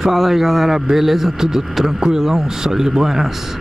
Fala aí galera, beleza? Tudo tranquilão, só de buenas.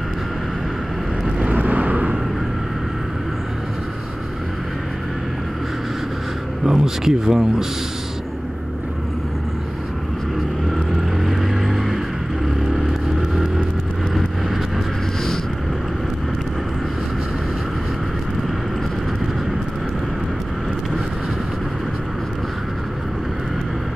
Vamos que vamos.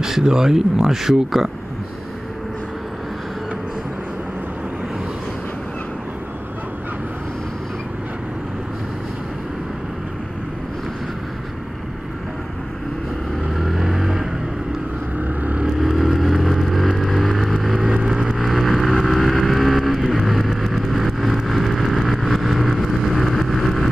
Se dói, machuca.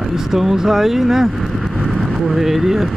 Aí Estamos aí, né? Correria,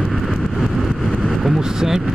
como sempre.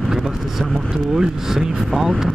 Tem que abastecer a moto hoje, sem falta.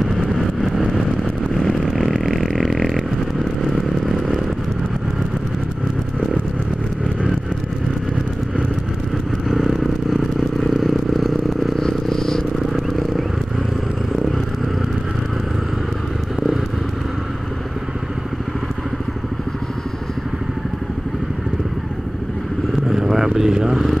Abrir já.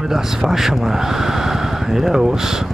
Olha das faixas, mano. Aí é osso.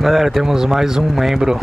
Galera, temos mais um membro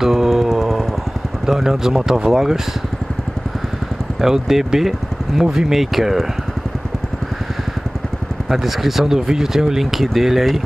do da União dos Motovloggers. É o DB Movie Maker. Na descrição do vídeo tem o link dele aí.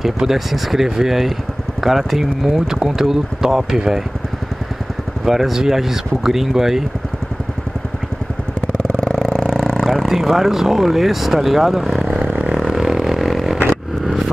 Quem puder se inscrever aí. O cara tem muito conteúdo top, velho. Várias viagens pro gringo aí. O cara tem vários rolês, tá ligado?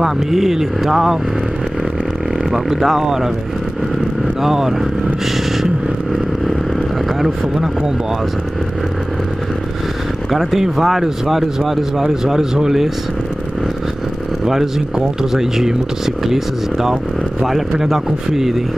família e tal. Bagulho da hora, velho. Da hora. Tacaram fogo na combosa. Cara tem vários, vários, vários, vários, vários rolês. Vários encontros aí de motociclistas e tal. Vale a pena dar uma conferida, hein?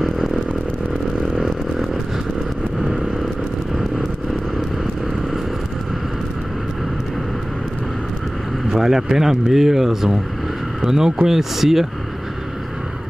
Vale a pena mesmo. Eu não conhecia.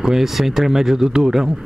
Conheci a intermédia do Durão.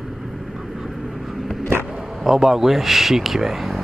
Ó, o bagulho é chique, velho.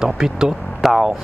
Top total.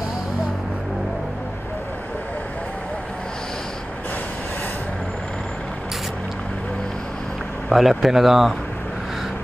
Vale a pena dar uma,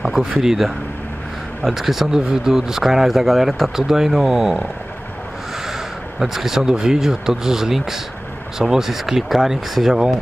uma conferida. A descrição do, do, dos canais da galera tá tudo aí no na descrição do vídeo, todos os links. Só vocês clicarem que vocês já vão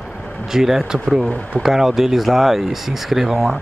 direto pro, pro canal deles lá e se inscrevam lá.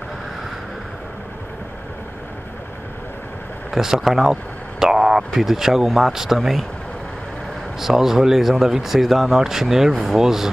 Que é só canal top do Thiago Matos também. Só os rolezão da 26 da Norte nervoso.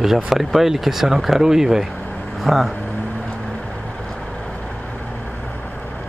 Eu já falei pra ele que esse ano eu quero ir, velho. Ah.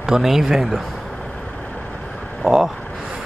Tô nem vendo. Ó,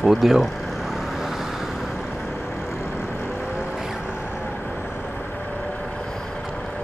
fodeu.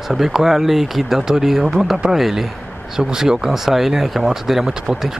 Saber qual é a lei que autoriza. Vou perguntar pra ele. Se eu conseguir alcançar ele, né? Que a moto dele é muito potente.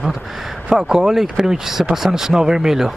Fala, qual a lei que permite você passar no sinal vermelho?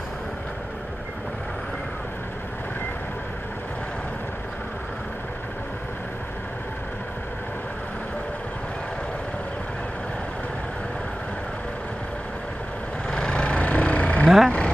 Né?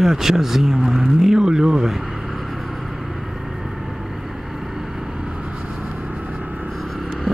Olha a tiazinha, mano. Nem olhou, velho.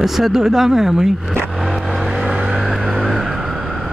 Essa é doida mesmo, hein?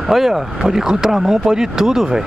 Olha, pode ir contramão, pode ir tudo, velho.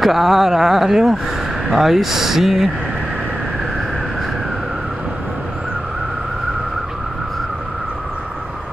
Caralho. Aí sim.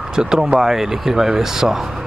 Deixa eu trombar ele que ele vai ver só.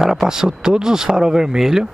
Cara passou todos os farol vermelhos,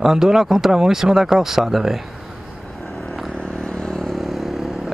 andou na contramão em cima da calçada, velho.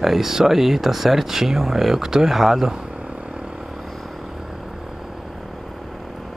É isso aí, tá certinho. É eu que tô errado.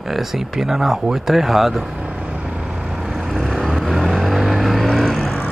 É, se empina na rua e tá errado.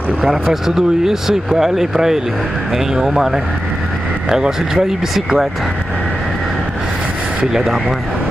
E o cara faz tudo isso e qual é a lei pra ele? Nenhuma, né? É igual se ele tiver de bicicleta. Filha da mãe.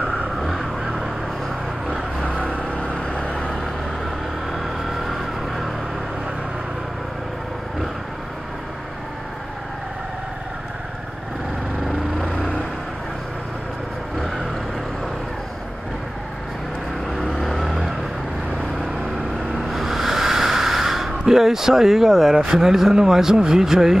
E é isso aí, galera. Finalizando mais um vídeo aí.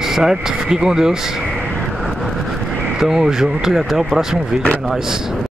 Certo? Fique com Deus. Tamo junto e até o próximo vídeo. É nóis.